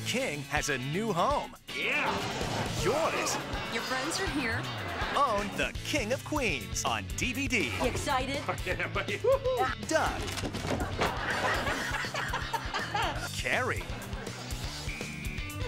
king has a new home. Yeah. Yours. Your friends are here. Own The King of Queens on DVD. You excited? Yeah, buddy. Doug. Carrie.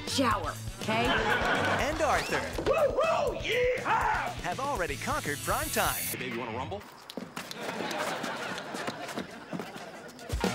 Shower, okay? And Arthur Woo-hoo! Yeehaw! have already conquered primetime. Hey, baby, want to rumble?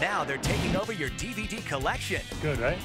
Now they're taking over your DVD collection Good, right?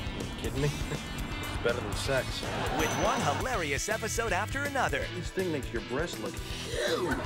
Kidding me? It's better than sex. with one hilarious episode after another, This thing makes your breast look huge.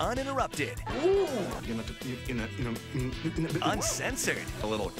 uninterrupted, You know, you know, you know, you know, uncensored, a little.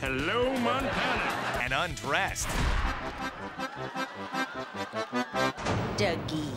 Hello, Montana. and undressed. Dougie.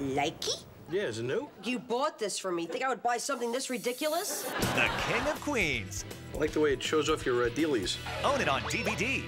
Likey? Yeah, is it new? You bought this for me. Think I would buy something this ridiculous? The King of Queens. I like the way it shows off your uh, dealies. Own it on DVD.